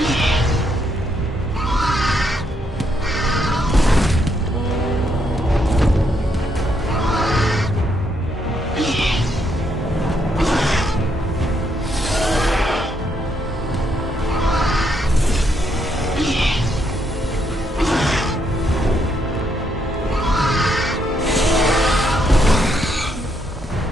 Yeah.